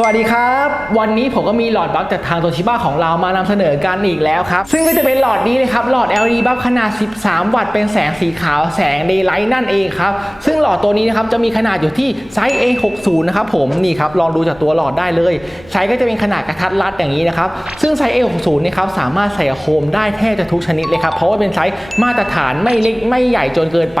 สวัสดีครับ วันนี้ผมก็มีหลอดบัฟจากทางโตชิบ้าของเรามานำเสนอกันอีกแล้วครับ ซึ่งก็จะเป็นหลอดนี้เลยครับ หลอด LED บัฟขนาด 13 วัตต์เป็นแสงสีขาวแสงเดย์ไลท์นั่นเองครับ ซึ่งหลอดตัวนี้นะครับจะมีขนาดอยู่ที่ไซส์ A60 นะครับผมนี่ครับลองดูจากตัวหลอดได้เลยใช้ก็จะเป็นขนาดกระทัดรัดอย่างนี้นะครับ ซึ่งไซส์ A60 นี่ครับสามารถใส่โคมได้แทบจะทุกชนิดเลยครับเพราะว่าเป็นไซส์มาตรฐานไม่เล็กไม่ใหญ่จนเกินไป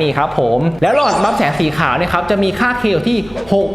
นี่ครับผมแล้วหลอดบัฟแสงสีขาวนะครับจะมีค่า K อยู่ที่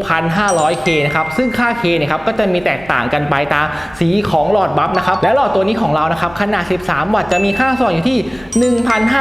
6,500K นะครับซึ่งค่า K เนี่ยครับก็จะมีแตกต่างกันไปตามสีของหลอดบัฟนะครับและหลอดตัวนี้ของเรานะครับขนาด 13 วัตต์จะมีค่าส่วนอยู่ที่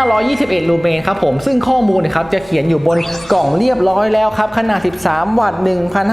1,521 ลูเมนครับผมซึ่งข้อมูลนะครับจะเขียนอยู่บนกล่องเรียบร้อยแล้วครับขนาด 13 วัตต์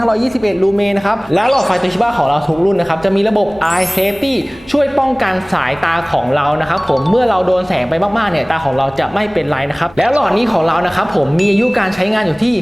1,521 ลูเมนนะครับและหลอดไฟโตชิบ้าของเราทุกรุ่นนะครับจะมีระบบ Eye Safety ช่วยป้องกันสายตาของเรานะครับผมเมื่อเราโดนแสงไปมากๆเนี่ยตาของเราจะไม่เป็นไรนะครับแล้วหลอดนี้ของเรานะครับผมมีอายุการใช้งานอยู่ที่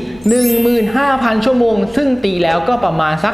15,000 ชั่วโมง ซึ่งตีแล้วก็ประมาณสัก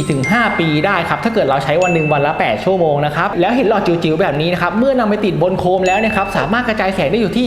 4-5 ปีได้ครับถ้าเกิดเราใช้วันหนึ่งวันละ 8 ชั่วโมงนะครับแล้วเห็นหลอดจิ๋วๆแบบนี้นะครับเมื่อนำไปติดบนโคมแล้วนะครับสามารถกระจายแสงได้อยู่ที่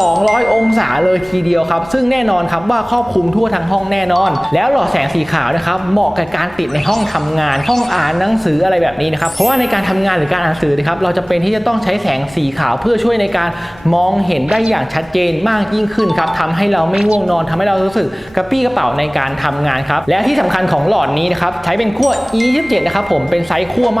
200 องศาเลยทีเดียวครับซึ่งแน่นอนครับว่าครอบคลุมทั่วทั้งห้องแน่นอน แล้วหลอดแสงสีขาวนะครับเหมาะกับการติดในห้องทำงาน ห้องอ่านหนังสืออะไรแบบนี้นะครับเพราะว่าในการทำงานหรือการอ่านหนังสือนะครับเราจะเป็นที่จะต้องใช้แสงสีขาวเพื่อช่วยในการมองเห็นได้อย่างชัดเจนมากยิ่งขึ้นครับทำให้เราไม่ง่วงนอนทำให้เรารู้สึกกระปรี้กระเป๋าในการทำงานครับและที่สำคัญของหลอดนี้นะครับใช้เป็นขั้ว E27 นะครับผมเป็นไซส์ขั้วม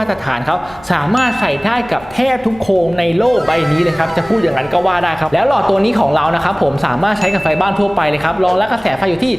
าตรฐานครับสามารถใส่ได้กับแทบทุกโครงในโลกใบนี้เลยครับจะพูดอย่างนั้นก็ว่าได้ครับแล้วหลอดตัวนี้ของเรานะครับผมสามารถใช้กับไฟบ้านทั่วไปเลยครับรองรับกระแสไฟอยู่ที่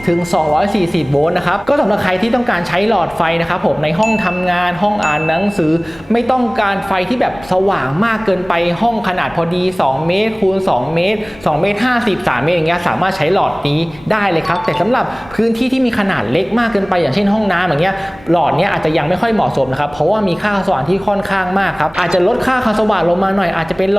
220ถึง240 โวลต์นะครับก็สำหรับใครที่ต้องการใช้หลอดไฟนะครับผมในห้องทำงานห้องอ่านหนังสือ ไม่ต้องการไฟที่แบบสว่างมากเกินไปห้องขนาดพอดี 2 เมตรคูณ2 เมตร 2 เมตร 50 3 เมตรอย่างเงี้ยสามารถใช้หลอดนี้ได้เลยครับแต่สำหรับพื้นที่ที่มีขนาดเล็กมากเกินไปอย่างช่นห้องน้ำอย่างเงี้ยหลอดเนี้ยอาจจะยังไม่ค่อยเหมาะสมนะครับเพราะว่ามีค่าสว่างที่ค่อนข้างมากครับอาจจะลดค่าความสว่างลงมาหน่อยอาจจะเป็นห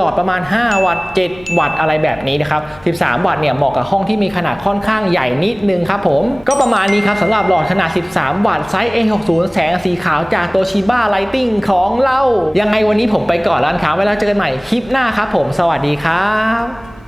ลอดประมาณ 5 วัตต์7วัตต์อะไรแบบนี้นะครับ13 วัตต์เนี่ยเหมาะกับห้องที่มีขนาดค่อนข้างใหญ่นิดนึงครับผมก็ประมาณนี้ครับสำหรับหลอดขนาด 13 วัตต์ไซส์ A60 แสงสีขาวจากโตชิบ้าไลติงของเรายังไงวันนี้ผมไปก่อนแล้วนครับไว้เราเจอกันใหม่คลิปหน้าครับผมสวัสดีครับ